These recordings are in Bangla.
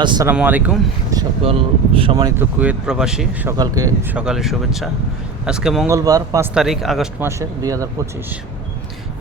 আসসালামু আলাইকুম। সকল সম্মানিত কুয়েত প্রবাসী, সকালকে সকালের শুভেচ্ছা। আজকে মঙ্গলবার, পাঁচ তারিখ, আগস্ট মাসের দুই হাজার পঁচিশ।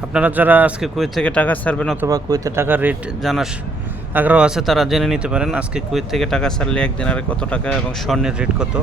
আপনারা যারা আজকে কুয়েত থেকে টাকা ছাড়বেন অথবা কুয়েতে টাকার রেট জানার আগ্রহ আছে, তারা জেনে নিতে পারেন আজকে কুয়েত থেকে টাকা ছাড়লে এক দিনারে কত টাকা এবং স্বর্ণের রেট কত।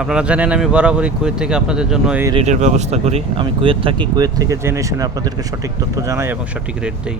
আপনারা জানেন, আমি বরাবরই কুয়েত থেকে আপনাদের জন্য এই রেটের ব্যবস্থা করি। আমি কুয়েত থাকি, কুয়েত থেকে জেনে শুনে আপনাদেরকে সঠিক তথ্য জানাই এবং সঠিক রেট দেই।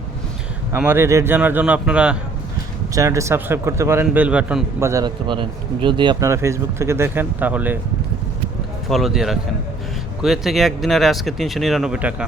আমার এই রেট জানার জন্য আপনারা চ্যানেলটি সাবস্ক্রাইব করতে পারেন, বেল বাটন বাজায় রাখতে পারেন। যদি আপনারা ফেসবুক থেকে দেখেন, তাহলে ফলো দিয়ে রাখেন। কুয়েত থেকে এক দিনারে আজকে তিনশো নিরানব্বই টাকা।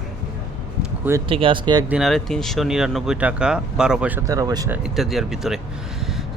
কুয়েত থেকে আজকে এক দিনারে তিনশো নিরানব্বই টাকা, বারো পয়সা, তেরো পয়সা ইত্যাদি আর ভিতরে।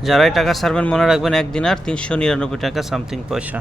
যারাই টাকা ছাড়বেন, মনে রাখবেন এক দিনার তিনশো নিরানব্বই টাকা সামথিং পয়সা।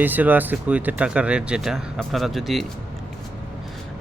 এই ছিল আজকে কুয়েতের টাকার রেট যেটা। আপনারা যদি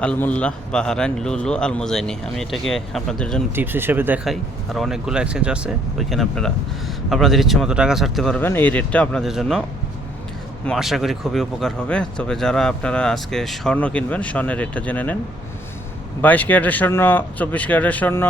আলমুল্লাহ, বাহারাইন, লুলু, আলমোজাইনি। আমি এটাকে আপনাদের জন্য টিপস হিসেবে দেখাই। আর অনেকগুলো এক্সচেঞ্জ আছে, ওইখানে আপনারা, আপনাদের ইচ্ছে মতো টাকা ছাড়তে পারবেন। এই রেটটা আপনাদের জন্য আশা করি খুবই উপকার হবে। তবে যারা আপনারা আজকে স্বর্ণ কিনবেন, স্বর্ণের রেটটা জেনে নেন। বাইশ ক্যারেটের স্বর্ণ, চব্বিশ ক্যারেটের স্বর্ণ,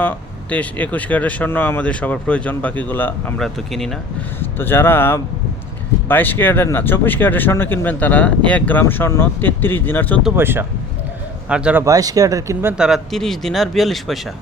তেইশ, একুশ ক্যারেটের স্বর্ণ আমাদের সবার প্রয়োজন, বাকিগুলা আমরা তো কিনি না। তো যারা বাইশ ক্যারেটের না, চব্বিশ ক্যারেটের স্বর্ণ কিনবেন, তারা এক গ্রাম স্বর্ণ তেত্রিশ দিন আর চোদ্দ পয়সা। আর যারা বাইশ ক্যারেটের কিনবেন, তারা তিরিশ দিনার বিয়াল্লিশ পয়সা।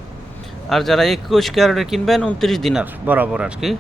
আর যারা একুশ ক্যারেটের কিনবেন, উনত্রিশ দিনার বরাবর আর কি।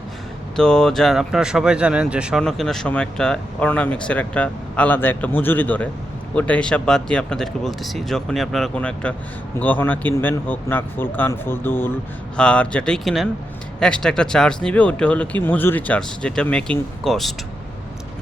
তো যা, আপনারা সবাই জানেন যে স্বর্ণ কেনার সময় একটা অর্নামিক্সের একটা আলাদা একটা মজুরি ধরে। ওটা হিসাব বাদ দিয়ে আপনাদেরকে বলতেছি, যখনই আপনারা কোনো একটা গহনা কিনবেন, হোক নাকফুল কানফুল দুল, হার, যেটাই কিনেন এক্সট্রা একটা চার্জ নিবে। ওইটা হলো কি? মজুরি চার্জ যেটা মেকিং কস্ট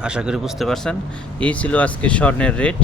আশা করি বুঝতে পারছেন। এই ছিল আজকে স্বর্ণের রেট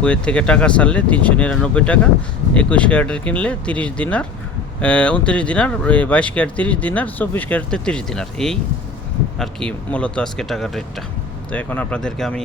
কুয়েত থেকে টাকা ছাড়লে তিনশো নিরানব্বই টাকা, একুশ ক্যারেটের কিনলে তিরিশ দিনার উনত্রিশ দিনার বাইশ ক্যারেট তিরিশ দিনার, চব্বিশ ক্যারেট তেত্রিশ দিনার। এই আর কি মূলত আজকে টাকার রেটটা তো এখন আপনাদেরকে আমি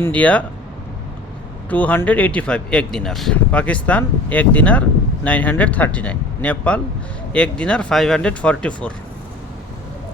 India two hundred eighty five এক দিনার। পাকিস্তান, এক দিনার nine hundred thirty nine Nepal, এক দিনার ফাইভ হান্ড্রেড ফর্টি ফোর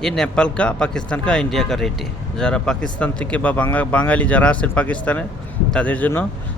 ये नेपाल का পাকিস্তান কা ইন্ডিয়া কা রেটে যারা পাকিস্তান থেকে বা বাঙা বাঙালি যারা আছেন পাকিস্তানে তাদের জন্য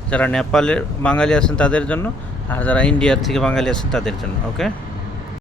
যারা নেপালের বাঙালি আছেন তাদের জন্য আর যারা ইন্ডিয়ার থেকে বাঙালি আছেন তাদের জন্য ওকে